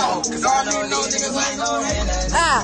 move. Cause all these no niggas ain't gon' handle Ah.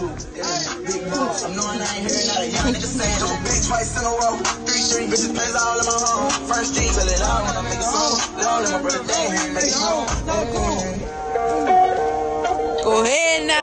Big boss, I'm knowing I ain't hearing not a young nigga saying Don't big twice in a row. Three street bitches plays all in my home. First street, tell it all when I make a song. All in my brother day, make it home. Go ahead now.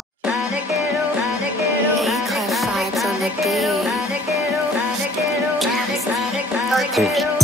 Classifieds on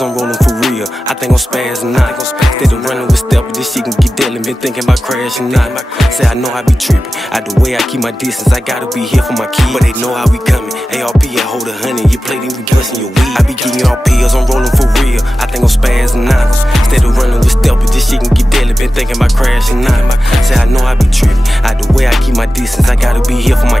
pills, I'm rolling for real. I think I'm spazzing out. Instead of running with but this shit can get deadly. Been thinking about crashing out. Say I know I be tripping. Out the way I keep my distance, I gotta be here for my kids. But they know how we coming. ARP, I hold a honey. You play, then we bustin' your weed. I be geeking on pills, I'm rolling for real. I think I'm spazzing out. Instead of running with but this shit can get deadly. Been thinking about crashing out. Say I know I be tripping. Out the way I keep my distance, I gotta be here for my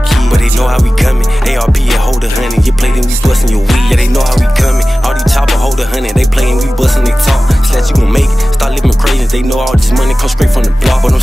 kids. But they know how we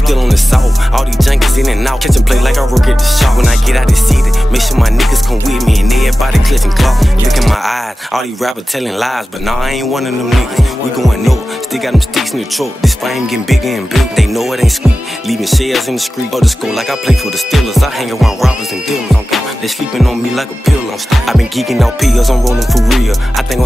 still on the south. All these junkies in and out. Catch play like I work at the shop. When I get out the city, make sure my niggas come with me and everybody clutching clock. Look in my eyes. All these rappers telling lies. But nah, I ain't one of them niggas. We going north. Still got them sticks in the truck. This fame getting bigger and bigger. They know it ain't sweet. Leaving shells in the street. Or the school like I play for the Steelers. I hang around robbers and dealers. I'm. They sleeping on me like a pillow. i been geeking out pills. I'm rolling for real. I think I'm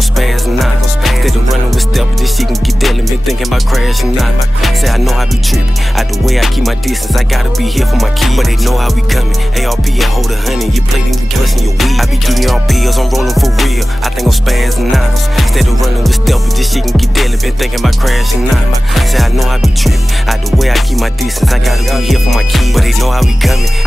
spazzing out. Instead of running with but this shit can get deadly. Been thinking about crashing out. Say I know I be tripping. Out the way I keep my distance, I gotta be here for my kids. But they know how we coming. ARP, I hold a honey. You play, then we bustin' your weed. I be geeking on pills. I'm rolling for real. I think I'm spazzing out. Instead of running with but this shit can get deadly. Been thinking about crashing out. Say I know I be tripping. Out the way I keep my distance, I gotta be here for my kids. But they know how we coming.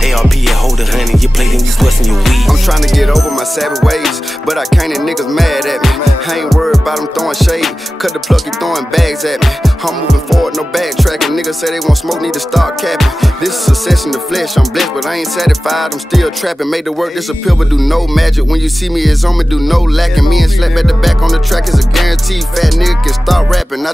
ARP, I hold a honey. You play, then we weed. I'm trying to get over my savage ways, but I can't and niggas mad at me. I ain't worried about them throwing shade. Cut the plug, you throwing bags at me. I'm moving forward, no backtracking. Niggas say they want smoke, need to start capping. This is a session to flesh. I'm blessed, but I ain't satisfied. I'm still trapping. Made the work disappear, but do no magic. When you see me, it's on me, do no lacking. Me and Slatt at the back on the track is a guarantee. Fat nigga can start rapping. I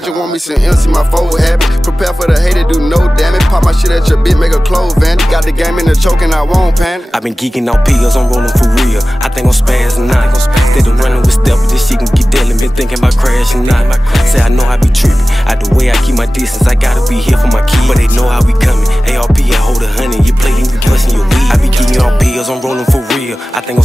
just want me some MC, my foe happy. Prepare for the hater, do no damage. Pop my shit at your bitch, make a clothes van. Got the game in the choke and I won't panic. i been geeking out pills, I'm rolling for real. I think I'm spazzing out. Instead of running with step, this shit can get deadly. Been thinking about crashing out. Say I know I be tripping. Out the way I keep my distance, I gotta be here for my kids. But they know how we coming. ARP, I hold a honey. You play, we bustin' your weed. I be geeking out pills, I'm rolling for I think I'm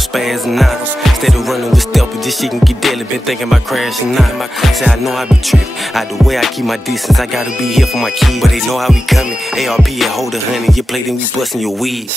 spazzing out. Instead of running with but this shit can get deadly. Been thinking about crashing out. Say I know I be tripping. Out the way I keep my distance, I gotta be here for my kids. But they know how we coming. ARP, I hold a honey. You play, then we bustin' your weed.